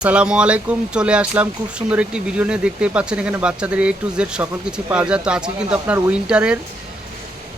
আসসালামু আলাইকুম, চলে আসলাম। খুব সুন্দর একটি ভিডিও নিয়ে দেখতেই পাচ্ছেন এখানে বাচ্চাদের এ টু জেড সকল কিছু পাওয়া যায়। তো আজকে কিন্তু আপনার উইন্টারের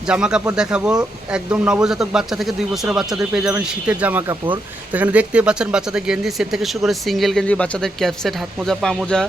জামা কাপড় দেখাবো। একদম নবজাতক বাচ্চা থেকে দুই বছরের বাচ্চাদের পেয়ে যাবেন শীতের জামা কাপড় তো এখানে দেখতেই পাচ্ছেন বাচ্চাদের গেঞ্জি, সেট থেকে শুরু করে সিঙ্গেল গেঞ্জি, বাচ্চাদের ক্যাপ সেট হাত মোজা, পা মোজা,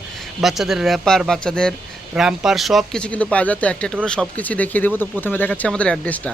বাচ্চাদের র্যাপার বাচ্চাদের রামপার সব কিছু কিন্তু পাওয়া যায়। তো একটা একটা করে সব কিছু দেখিয়ে দেবো। তো প্রথমে দেখাচ্ছি আমাদের অ্যাড্রেসটা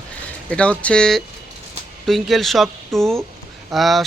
এটা হচ্ছে Twinkle shop two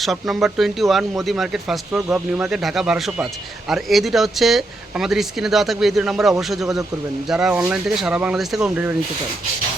shop number twenty one Modi market first floor gov new market Dhaka বারোশো পাঁচ। আর এই দুটা হচ্ছে আমাদের স্ক্রিনে দেওয়া থাকবে, এই দুটো নাম্বারে অবশ্যই যোগাযোগ করবেন। যারা অনলাইন থেকে সারা বাংলাদেশ থেকে হোম ডেলিভারি নিতে চান।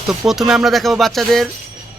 তো প্রথমে আমরা দেখাবো বাচ্চাদের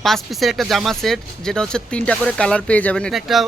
পাঁচ পিসের একটা জামা সেট যেটা হচ্ছে তিনটা করে কালার পেয়ে যাবেন। এটা একটা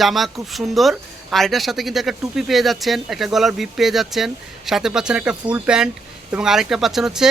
জামা খুব সুন্দর, আর এটার সাথে কিন্তু একটা টুপি পেয়ে যাচ্ছেন, একটা গলার বিপ পেয়ে যাচ্ছেন, সাথে পাচ্ছেন একটা ফুল প্যান্ট এবং আরেকটা পাচ্ছেন হচ্ছে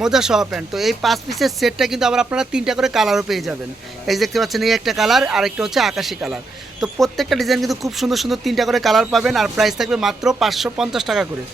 মোজা সহ প্যান্ট তো এই পাঁচ পিসের সেটটা কিন্তু আবার আপনারা তিনটা করে কালারও পেয়ে যাবেন। এই দেখতে পাচ্ছেন, এই একটা কালার আরেকটা হচ্ছে আকাশি কালার তো প্রত্যেকটা ডিজাইন কিন্তু খুব সুন্দর সুন্দর তিনটা করে কালার পাবেন আর প্রাইস থাকবে মাত্র পাঁচশো পঞ্চাশ টাকা করে।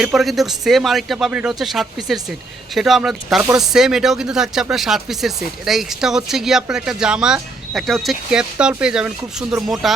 এরপরে কিন্তু সেম আরেকটা পাবেন, এটা হচ্ছে সাত পিসের সেট সেটাও আমরা তারপরে সেম এটাও কিন্তু থাকছে আপনার সাত পিসের সেট এটা এক্সট্রা হচ্ছে গিয়ে আপনার একটা জামা, একটা হচ্ছে ক্যাপতল পেয়ে যাবেন, খুব সুন্দর মোটা।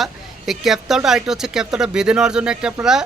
এই ক্যাপতলটা আরেকটা হচ্ছে ক্যাপতলটা বেঁধে নেওয়ার জন্য একটা আপনারা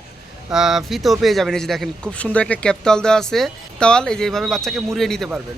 ফিতেও পেয়ে যাবেন। এই যে দেখেন, খুব সুন্দর একটা ক্যাপতাল দেওয়া আছে। তাওয়াল এই যে এইভাবে বাচ্চাকে মুড়িয়ে নিতে পারবেন।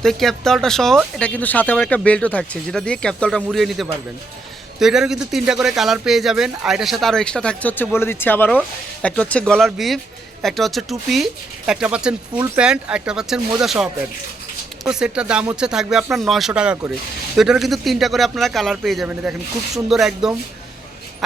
তো এই ক্যাপতালটা সহ, এটা কিন্তু সাথে আবার একটা বেল্টও থাকছে, যেটা দিয়ে ক্যাপতালটা মুড়িয়ে নিতে পারবেন। তো এটারও কিন্তু তিনটা করে কালার পেয়ে যাবেন। আর এটার সাথে আরও এক্সট্রা থাকছে হচ্ছে, বলে দিচ্ছি আবারও, একটা হচ্ছে গলার বিফ, একটা হচ্ছে টুপি, একটা পাচ্ছেন ফুল প্যান্ট একটা পাচ্ছেন মোজা সহ প্যান্ট। তো সেটটার দাম হচ্ছে, থাকবে আপনার নয়শো টাকা করে। তো এটারও কিন্তু তিনটা করে আপনারা কালার পেয়ে যাবেন। দেখেন, খুব সুন্দর একদম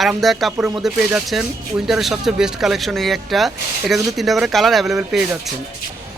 আরামদায়ক কাপড়ের মধ্যে পেয়ে যাচ্ছেন। উইন্টারের সবচেয়ে বেস্ট কালেকশন এই একটা। এটা কিন্তু তিনটা করে কালার অ্যাভেলেবেল পেয়ে যাচ্ছেন।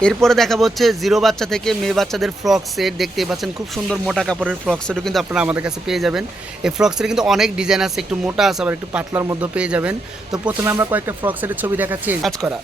এরপরে দেখা হচ্ছে জিরো বাচ্চা থেকে মেয়ে বাচ্চাদের ফ্রক সেট দেখতে পাচ্ছেন খুব সুন্দর মোটা কাপড়ের ফ্রক সেটও কিন্তু আপনারা আমাদের কাছে পেয়ে যাবেন। এই ফ্রক সেটে কিন্তু অনেক ডিজাইন আছে, একটু মোটা আছে, আবার একটু পাতলার মধ্যে পেয়ে যাবেন। তো প্রথমে আমরা কয়েকটা ফ্রক সেটের ছবি দেখাচ্ছি। কাজ করা।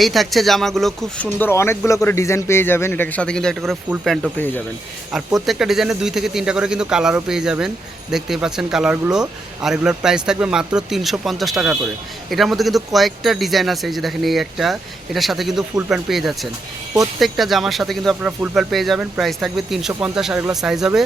এই থাকছে জামাগুলো, খুব সুন্দর অনেকগুলো করে ডিজাইন পেয়ে যাবেন। এটাকে সাথে কিন্তু একটা করে ফুল প্যান্টও পেয়ে যাবেন। আর প্রত্যেকটা ডিজাইনে দুই থেকে তিনটা করে কিন্তু কালারও পেয়ে যাবেন। দেখতেই পাচ্ছেন কালারগুলো। আর এগুলোর প্রাইস থাকবে মাত্র তিনশো পঞ্চাশ টাকা করে। এটার মধ্যে কিন্তু কয়েকটা ডিজাইন আছে, এই যে দেখেন এই একটা। এটার সাথে কিন্তু ফুল প্যান্ট পেয়ে যাচ্ছেন। প্রত্যেকটা জামার সাথে কিন্তু আপনারা ফুল প্যান্ট পেয়ে যাবেন। প্রাইস থাকবে তিনশো পঞ্চাশ, আর এগুলো সাইজ হবে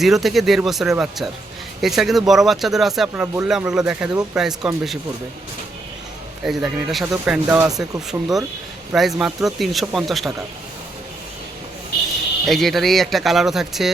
জিরো থেকে দেড় বছরের বাচ্চার। এছাড়া কিন্তু বড় বাচ্চাদেরও আছে, আপনারা বললে আমরা এগুলো দেখা দেবো। প্রাইস কম বেশি পড়বে। এই যে দেখেন, এটার সাথেও প্যান্ট দেওয়া আছে, খুব সুন্দর। প্রাইস মাত্র তিনশো পঞ্চাশ টাকা। এই যে এটার এই একটা কালারও থাকছে,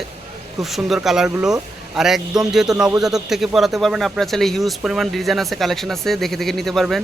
খুব সুন্দর কালারগুলো। আর একদম যেহেতু নবজাতক থেকে পরাতে পারবেন, আপনারা চাইলে হিউজ পরিমাণ ডিজাইন আছে কালেকশন আছে, দেখে দেখে নিতে পারবেন।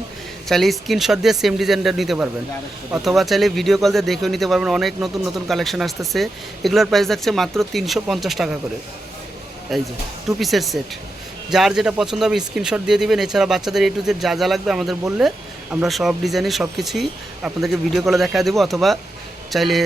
চাইলে স্ক্রিনশট দিয়ে সেম ডিজাইনটা নিতে পারবেন। অথবা চাইলে ভিডিও কল দিয়ে দেখেও নিতে পারবেন, অনেক নতুন নতুন কালেকশন আসতেছে। এগুলোর প্রাইস থাকছে মাত্র তিনশো পঞ্চাশ টাকা করে। এই যে টু পিসের সেট যার যেটা পছন্দ হবে স্ক্রিনশট দিয়ে দিবেন। এছাড়া বাচ্চাদের এ টু জেড যা যা লাগবে আমাদের বললে আমরা সব ডিজাইনে সব কিছুই আপনাদেরকে ভিডিও কলে দেখা দেবো অথবা চাইলে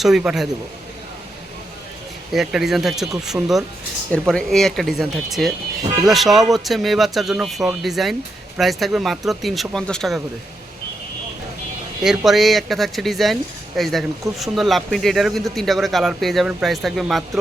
ছবি পাঠিয়ে দেবো। এই একটা ডিজাইন থাকছে খুব সুন্দর। এরপরে এই একটা ডিজাইন থাকছে। এগুলো সব হচ্ছে মেয়ে বাচ্চার জন্য ফ্রক ডিজাইন প্রাইস থাকবে মাত্র তিনশো পঞ্চাশ টাকা করে। এরপরে এই একটা থাকছে ডিজাইন এই দেখেন, খুব সুন্দর লাভ প্রিন্ট এটারও কিন্তু তিনটা করে কালার পেয়ে যাবেন। প্রাইস থাকবে মাত্র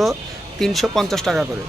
তিনশো পঞ্চাশ টাকা করে।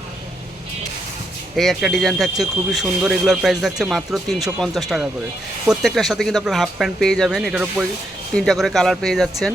এই একটা ডিজাইন থাকছে, খুবই সুন্দর, এগুলোর প্রাইস থাকছে মাত্র তিনশো পঞ্চাশ টাকা করে। প্রত্যেকটার সাথে কিন্তু আপনার হাফ প্যান্ট পেয়ে যাবেন, এটার উপর তিনটা করে কালার পেয়ে যাচ্ছেন।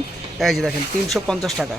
এই যে দেখেন, তিনশো পঞ্চাশ টাকা।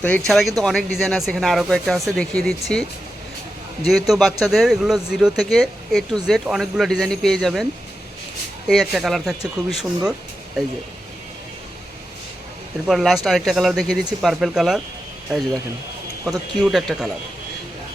তো এছাড়া কিন্তু অনেক ডিজাইন আছে, এখানে আরও কয়েকটা আছে, দেখিয়ে দিচ্ছি। যেহেতু বাচ্চাদের, এগুলো জিরো থেকে এ টু জেড অনেকগুলো ডিজাইনই পেয়ে যাবেন। এই একটা কালার থাকছে, খুবই সুন্দর। এই যে। এরপর লাস্ট আরেকটা কালার দেখিয়ে দিচ্ছি পার্পেল কালার এই যে দেখেন, কত কিউট একটা কালার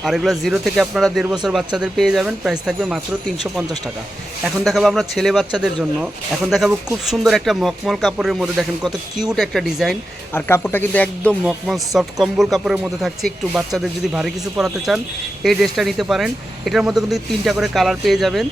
আর এগুলো জিরো থেকে আপনারা দেড় বছর বাচ্চাদের পেয়ে যাবেন। প্রাইস থাকবে মাত্র তিনশো পঞ্চাশ টাকা। এখন দেখাবো আমরা ছেলে বাচ্চাদের জন্য। এখন দেখাবো খুব সুন্দর একটা মকমল কাপড়ের মধ্যে দেখেন কত কিউট একটা ডিজাইন আর কাপড়টা কিন্তু একদম মকমল সফট কম্বল কাপড়ের মধ্যে থাকছে। একটু বাচ্চাদের যদি ভারী কিছু পরাতে চান, এই ড্রেসটা নিতে পারেন। এটার মধ্যে কিন্তু তিনটা করে কালার পেয়ে যাবেন।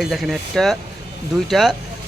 এই দেখেন একটা, দুইটা,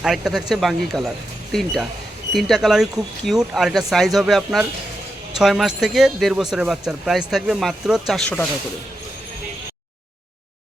আরেকটা থাকছে বাঙ্গি কালার তিনটা। তিনটা কালারই খুব কিউট আর এটা সাইজ হবে আপনার ছয় মাস থেকে দেড় বছরের বাচ্চার প্রাইস থাকবে মাত্র চারশো টাকা করে।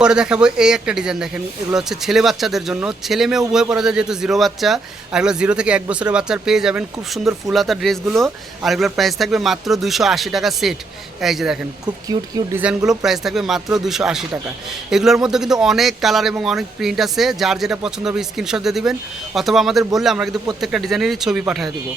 পরে দেখাবো এই একটা ডিজাইন দেখেন। এগুলো হচ্ছে ছেলে বাচ্চাদের জন্য। ছেলে মেয়ে উভয় পরা যায়, যেহেতু জিরো বাচ্চা, আর এগুলো জিরো থেকে এক বছরের বাচ্চার পেয়ে যাবেন খুব সুন্দর ফুলাতা ড্রেসগুলো। আর এগুলোর প্রাইস থাকবে মাত্র দুইশো আশি টাকা সেট এই যে দেখেন, খুব কিউট কিউট ডিজাইনগুলো প্রাইস থাকবে মাত্র দুইশো আশি টাকা। এগুলোর মধ্যে কিন্তু অনেক কালার এবং অনেক প্রিন্ট আছে। যার যেটা পছন্দ হবে স্ক্রিনশট দিয়ে দিবেন, অথবা আমাদের বললে আমরা কিন্তু প্রত্যেকটা ডিজাইনেরই ছবি পাঠিয়ে দেবো।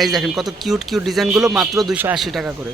এই যে দেখেন, কত কিউট কিউট ডিজাইনগুলো মাত্র দুইশো আশি টাকা করে।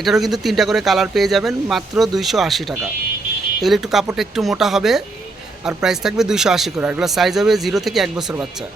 এটারও কিন্তু তিনটা করে কালার পেয়ে যাবেন, মাত্র দুইশো আশি টাকা। এগুলো একটু কাপড়টা একটু মোটা হবে আর প্রাইস থাকবে দুইশো আশি করে। এগুলো সাইজ হবে জিরো থেকে এক বছর বাচ্চা।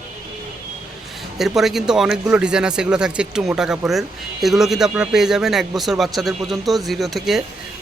এরপরে কিন্তু অনেকগুলো ডিজাইন আছে, এগুলো থাকছে একটু মোটা কাপড়ের। এগুলো কিন্তু আপনারা পেয়ে যাবেন এক বছর বাচ্চাদের পর্যন্ত জিরো থেকে,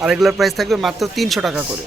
আর এগুলোর প্রাইস থাকবে মাত্র তিনশো টাকা করে।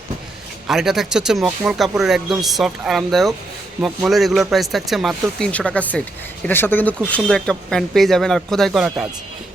আর এটা থাকছে হচ্ছে মকমল কাপড়ের একদম সফট আরামদায়ক। মকমলের রেগুলার প্রাইস থাকছে মাত্র তিনশো টাকা সেট এটার সাথে কিন্তু খুব সুন্দর একটা প্যান্ট পেয়ে যাবেন আর খোদাই করা কাজ।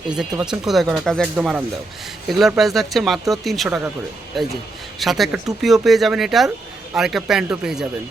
এই দেখতে পাচ্ছেন, খোদাই করা কাজ একদম আরামদায়ক। এগুলোর প্রাইস থাকছে মাত্র তিনশো টাকা করে। এই যে, সাথে একটা টুপিও পেয়ে যাবেন এটার, আর একটা প্যান্টও পেয়ে যাবেন।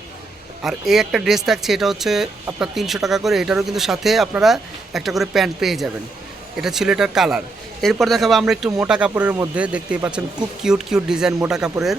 আর এই একটা ড্রেস থাকছে, এটা হচ্ছে আপনার তিনশো টাকা করে। এটারও কিন্তু সাথে আপনারা একটা করে প্যান্ট পেয়ে যাবেন। এটা ছিল এটার কালার এরপর দেখাবো আমরা একটু মোটা কাপড়ের মধ্যে। দেখতেই পাচ্ছেন, খুব কিউট কিউট ডিজাইন মোটা কাপড়ের।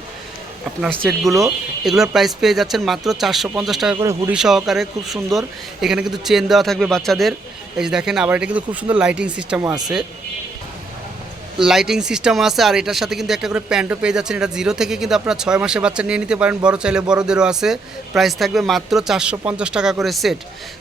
আপনার সেটগুলো। এগুলোর প্রাইস পেয়ে যাচ্ছেন মাত্র চারশো পঞ্চাশ টাকা করে হুডি সহকারে, খুব সুন্দর। এখানে কিন্তু চেন দেওয়া থাকবে বাচ্চাদের। এই যে দেখেন, আবার এটা কিন্তু খুব সুন্দর লাইটিং সিস্টেমও আছে। লাইটিং সিস্টেম আছে আর এটার সাথে কিন্তু একটা করে প্যান্টও পেয়ে যাচ্ছেন। এটা জিরো থেকে কিন্তু আপনারা ছয় মাসের বাচ্চা নিয়ে নিতে পারেন। বড় চাইলে বড়দেরও আছে। প্রাইস থাকবে মাত্র চারশো পঞ্চাশ টাকা করে সেট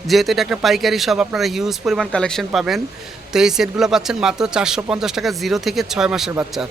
যেহেতু এটা একটা পাইকারি সব আপনারা হিউজ পরিমাণ কালেকশন পাবেন। তো এই সেটগুলো পাচ্ছেন মাত্র চারশো পঞ্চাশ টাকা, জিরো থেকে ছয় মাসের বাচ্চা।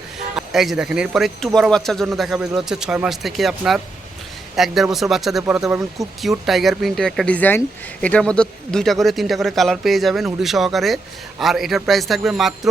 এই যে দেখেন, এরপর একটু বড় বাচ্চার জন্য দেখাবো। এগুলো হচ্ছে ছয় মাস থেকে আপনার এক দেড় বছর বাচ্চাদের পড়াতে পারবেন। খুব কিউট টাইগার প্রিন্টের একটা ডিজাইন এটার মধ্যে দুইটা করে, তিনটা করে কালার পেয়ে যাবেন হুডি সহকারে। আর এটার প্রাইস থাকবে মাত্র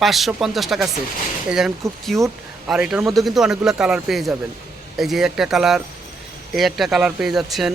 পাঁচশো পঞ্চাশ টাকা সেট এই দেখেন খুব কিউট আর এটার মধ্যে কিন্তু অনেকগুলো কালার পেয়ে যাবেন। এই যে একটা কালার এই একটা কালার পেয়ে যাচ্ছেন।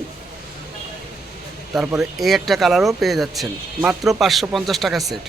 তারপরে এই একটা কালারও পেয়ে যাচ্ছেন। মাত্র পাঁচশো পঞ্চাশ টাকা সেট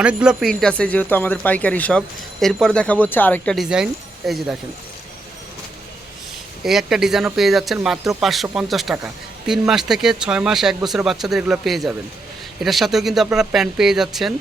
অনেকগুলো প্রিন্ট আছে যেহেতু আমাদের পাইকারি সব এরপর দেখাবো হচ্ছে আরেকটা ডিজাইন এই যে দেখেন। এই একটা ডিজাইনও পেয়ে যাচ্ছেন মাত্র পাঁচশো পঞ্চাশ টাকা। তিন মাস থেকে ছয় মাস, এক বছরের বাচ্চাদের এগুলো পেয়ে যাবেন। এটার সাথেও কিন্তু আপনারা প্যান্ট পেয়ে যাচ্ছেন।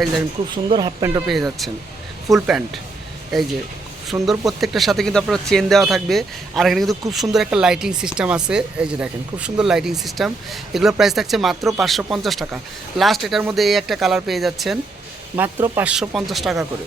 এই দেখেন, খুব সুন্দর হাফ প্যান্টও পেয়ে যাচ্ছেন। Full pant. এই যে, সুন্দর প্রত্যেকটার সাথে কিন্তু আপনার চেন দেওয়া থাকবে। আর এখানে কিন্তু খুব সুন্দর একটা লাইটিং সিস্টেম আছে। এই যে দেখেন, খুব সুন্দর লাইটিং সিস্টেম এগুলোর প্রাইস থাকছে মাত্র পাঁচশো পঞ্চাশ টাকা। লাস্ট এটার মধ্যে এই একটা কালার পেয়ে যাচ্ছেন। মাত্র পাঁচশো পঞ্চাশ টাকা করে।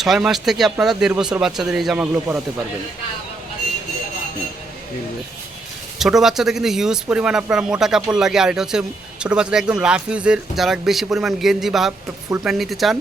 ছয় মাস থেকে আপনারা দেড় বছর বাচ্চাদের এই জামাগুলো পরাতে পারবেন। ছোট বাচ্চাদের কিন্তু হিউজ পরিমাণ আপনার মোটা কাপড় লাগে, আর এটা হচ্ছে ছোটো বাচ্চাদের একদম রাফ ইউজের যারা বেশি পরিমাণ গেঞ্জি বা ফুল প্যান্ট নিতে চান,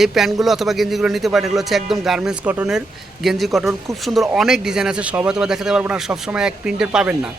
এই প্যান্টগুলো অথবা গেঞ্জিগুলো নিতে পারেন, এগুলো হচ্ছে একদম গার্মেন্টস কটনের গেঞ্জি কটন খুব সুন্দর অনেক ডিজাইন আছে, সব হয়তো দেখাতে পারব না সবসময় এক প্রিন্টের পাবেন না।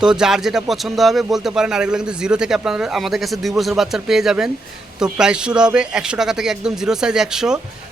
তো যার যেটা পছন্দ হবে বলতে পারেন, আর এগুলো কিন্তু জিরো থেকে আপনারা আমাদের কাছে দুই বছর বাচ্চার পেয়ে যাবেন। তো প্রাইস শুরু হবে একশো টাকা থেকে একদম জিরো সাইজ একশো,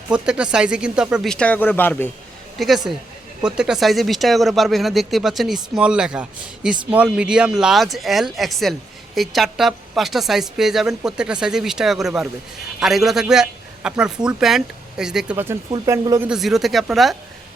প্রত্যেকটা সাইজে কিন্তু আপনার বিশ টাকা করে বাড়বে, ঠিক আছে? প্রত্যেকটা সাইজে বিশ টাকা করে পারবে এখানে দেখতেই পাচ্ছেন স্মল লেখা। Small medium large L XL এই চারটা, পাঁচটা সাইজ পেয়ে যাবেন। প্রত্যেকটা সাইজে বিশ টাকা করে পারবে আর এগুলো থাকবে আপনার ফুল প্যান্ট এই যে দেখতে পাচ্ছেন ফুল প্যান্টগুলো কিন্তু জিরো থেকে আপনারা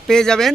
পেয়ে যাবেন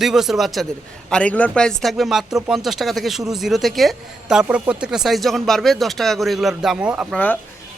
দুই বছর বাচ্চাদের। আর এগুলোর প্রাইস থাকবে মাত্র পঞ্চাশ টাকা থেকে শুরু জিরো থেকে। তারপরে প্রত্যেকটা সাইজ যখন বাড়বে, দশ টাকা করে এগুলোর দামও আপনারা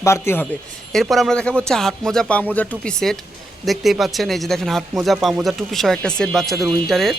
বাড়তি হবে। এরপর আমরা দেখাবো হচ্ছে হাত মোজা, পা মোজা, টুপি সেট দেখতেই পাচ্ছেন, এই যে দেখেন হাত মোজা, পা মোজা, টুপি সহ একটা সেট বাচ্চাদের উইন্টারের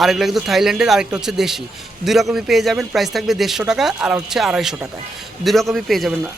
আর এগুলো কিন্তু থাইল্যান্ডের, আরেকটা হচ্ছে দেশি। দুই রকমই পেয়ে যাবেন প্রাইস থাকবে দেড়শো টাকা আর হচ্ছে আড়াইশো টাকা। দুই রকমই পেয়ে যাবেন না।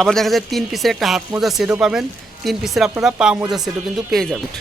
আবার দেখা যায় তিন পিসের একটা হাত মোজা সেটও পাবেন, তিন পিসের আপনারা পা মোজা সেটও কিন্তু পেয়ে যাবেন।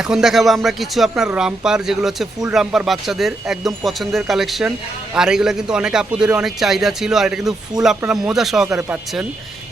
এখন দেখাবো আমরা কিছু আপনার রামপার যেগুলো হচ্ছে ফুল রামপার বাচ্চাদের, একদম পছন্দের কালেকশন আর এগুলো কিন্তু অনেক আপুদের অনেক চাহিদা ছিল, আর এটা কিন্তু ফুল আপনারা মোজা সহকারে পাচ্ছেন,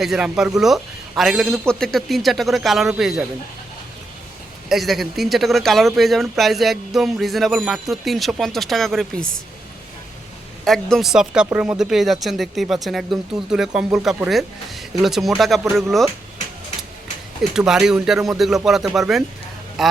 এই যে রামপারগুলো আর এগুলো কিন্তু প্রত্যেকটা তিন চারটা করে কালারও পেয়ে যাবেন। এই যে দেখেন, তিন চারটা করে কালারও পেয়ে যাবেন। প্রাইসে একদম রিজনেবল মাত্র তিনশো পঞ্চাশ টাকা করে পিস একদম সফট কাপড়ের মধ্যে পেয়ে যাচ্ছেন, দেখতেই পাচ্ছেন, একদম তুলতুলে কম্বল কাপড়ের। এগুলো হচ্ছে মোটা কাপড়েরগুলো। একটু ভারী উইন্টারের মধ্যে এগুলো পরাতে পারবেন।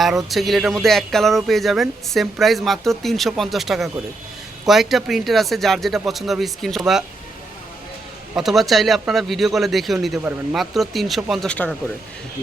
আর হচ্ছে গিয়ে এটার মধ্যে এক কালারও পেয়ে যাবেন সেম প্রাইস মাত্র তিনশো পঞ্চাশ টাকা করে। কয়েকটা প্রিন্টের আছে, যার যেটা পছন্দ হবে স্ক্রিন বা অথবা চাইলে আপনারা ভিডিও কলে দেখেও নিতে পারবেন। মাত্র তিনশো পঞ্চাশ টাকা করে।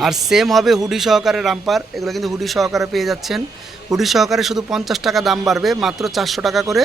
আর সেম হবে হুডি সহকারে রামপার। এগুলো কিন্তু হুডি সহকারে পেয়ে যাচ্ছেন। হুডি সহকারে শুধু পঞ্চাশ টাকা দাম বাড়বে, মাত্র চারশো টাকা করে।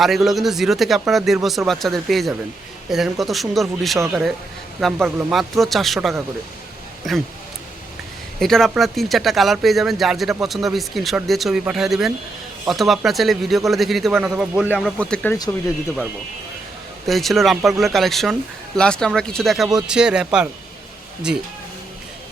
আর এগুলো কিন্তু জিরো থেকে আপনারা দেড় বছর বাচ্চাদের পেয়ে যাবেন। এই দেখেন কত সুন্দর হুডি সহকারে রামপারগুলো, মাত্র চারশো টাকা করে। এটার আপনারা তিন চারটা কালার পেয়ে যাবেন। যার যেটা পছন্দ হবে স্ক্রিনশট দিয়ে ছবি পাঠিয়ে দেবেন। অথবা আপনারা চাইলে ভিডিও কলে দেখে নিতে পারেন, অথবা বললে আমরা প্রত্যেকটারই ছবি দিয়ে দিতে পারব। তো এই ছিল রামপারগুলোর কালেকশন লাস্ট আমরা কিছু দেখাবো হচ্ছে র্যাপার জি।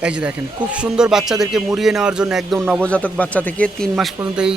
এই যে দেখেন, খুব সুন্দর বাচ্চাদেরকে মুড়িয়ে নেওয়ার জন্য একদম নবজাতক বাচ্চা থেকে তিন মাস পর্যন্ত এই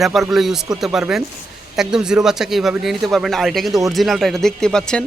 র্যাপারগুলো ইউজ করতে পারবেন। একদম জিরো বাচ্চাকে এইভাবে নিয়ে নিতে পারবেন। আর এটা কিন্তু অরিজিনালটা এটা দেখতে পাচ্ছেন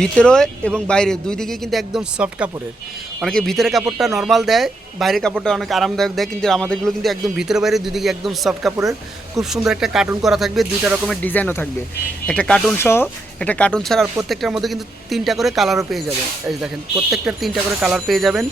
ভিতরে এবং বাইরে। দুই দিকে কিন্তু একদম সফট কাপড়ের। অনেকে ভিতরে কাপড়টা নর্মাল দেয়, বাইরে কাপড়টা অনেক আরামদায়ক দেয়, কিন্তু আমাদেরগুলো কিন্তু একদম ভিতরে বাইরে, দুই দিকে একদম সফট কাপড়ের। খুব সুন্দর একটা কার্টুন করা থাকবে, দুইটা রকমের ডিজাইনও থাকবে। একটা কার্টুন সহ, একটা কার্টুন ছাড়া আর প্রত্যেকটার মধ্যে কিন্তু তিনটা করে কালারও পেয়ে যাবেন। এই দেখেন, প্রত্যেকটার তিনটা করে কালার পেয়ে যাবেন।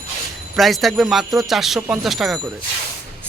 প্রাইস থাকবে মাত্র চারশো পঞ্চাশ টাকা করে।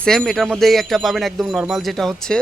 সেম এটার মধ্যে এই একটা পাবেন একদম নর্মাল যেটা হচ্ছে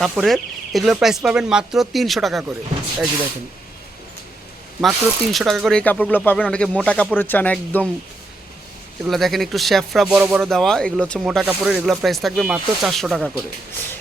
কাপড়ের, এগুলোর প্রাইস পাবেন মাত্র তিনশো টাকা করে। এই যে দেখেন, মাত্র তিনশো টাকা করে এই কাপড়গুলো পাবেন। অনেকে মোটা কাপড়ের চান, একদম। এগুলো দেখেন, একটু শ্যাফরা বড় বড় দেওয়া, এগুলো হচ্ছে মোটা কাপড়ের, এগুলো প্রাইস থাকবে মাত্র চারশো টাকা করে।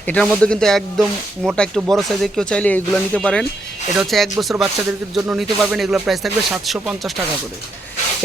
এটার মধ্যে কিন্তু একদম মোটা, একটু বড় সাইজের কেউ চাইলে এইগুলো নিতে পারেন। এটা হচ্ছে এক বছর বাচ্চাদের জন্য নিতে পারবেন, এগুলো প্রাইস থাকবে সাতশো পঞ্চাশ টাকা করে।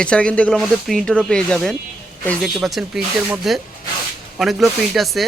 এছাড়া কিন্তু এগুলোর মধ্যে প্রিন্টেরও পেয়ে যাবেন। এই দেখতে পাচ্ছেন প্রিন্টের মধ্যে অনেকগুলো প্রিন্ট আছে।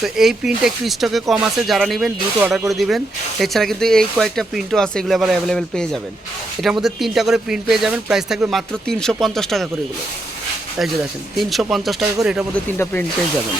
তো এই প্রিন্ট একটু স্টকে কম আছে, যারা নেবেন দ্রুত অর্ডার করে দিবেন। এছাড়া কিন্তু এই কয়েকটা প্রিন্টও আছে, এগুলো আবার অ্যাভেলেবেল পেয়ে যাবেন। এটার মধ্যে তিনটা করে প্রিন্ট পেয়ে যাবেন প্রাইস থাকবে মাত্র তিনশো পঞ্চাশ টাকা করে এগুলো। এই যে দেখেন, তিনশো পঞ্চাশ টাকা করে এটার মধ্যে তিনটা প্রিন্ট পেয়ে যাবেন।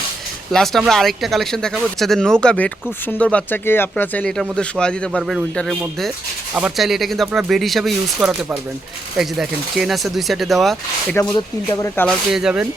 লাস্ট আমরা আরেকটা কালেকশন দেখাবো বাচ্চাদের নৌকা বেড খুব সুন্দর বাচ্চাকে আপনারা চাইলে এটার মধ্যে শোয়া দিতে পারবেন উইন্টারের মধ্যে। আবার চাইলে এটা কিন্তু আপনারা বেড হিসাবে ইউজ করাতে পারবেন। এই যে দেখেন চেন আছে দুই সাইডে দেওয়া। এটার মধ্যে তিনটা করে কালার পেয়ে যাবেন।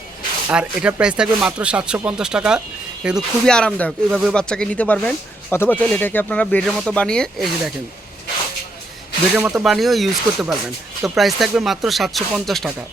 আর এটার প্রাইস থাকবে মাত্র সাতশো পঞ্চাশ টাকা। কিন্তু খুবই আরামদায়ক। এইভাবে বাচ্চাকে নিতে পারবেন। অথবা চাইলে এটাকে আপনারা বেডের মতো বানিয়ে, এই যে দেখেন বেডের মতো বানিয়েও ইউজ করতে পারবেন। তো প্রাইস থাকবে মাত্র সাতশো পঞ্চাশ টাকা।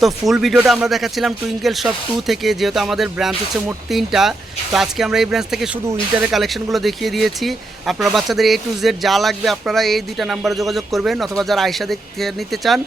তো ফুল ভিডিওটা আমরা দেখাচ্ছিলাম টুইঙ্কেল শপ টু থেকে, যেহেতু আমাদের ব্রাঞ্চ হচ্ছে মোট তিনটা। তো আজকে আমরা এই ব্রাঞ্চ থেকে শুধু উইন্টারের কালেকশনগুলো দেখিয়ে দিয়েছি। আপনারা বাচ্চাদের এ টু জেড যা লাগবে আপনারা এই দুইটা নাম্বারে যোগাযোগ করবেন। অথবা যারা আয়সা দেখতে নিতে চান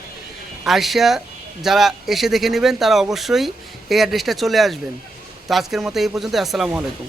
আয়সা যারা এসে দেখে নেবেন, তারা অবশ্যই এই অ্যাড্রেসটা চলে আসবেন। তো আজকের মতো এই পর্যন্ত আসসালামু আলাইকুম।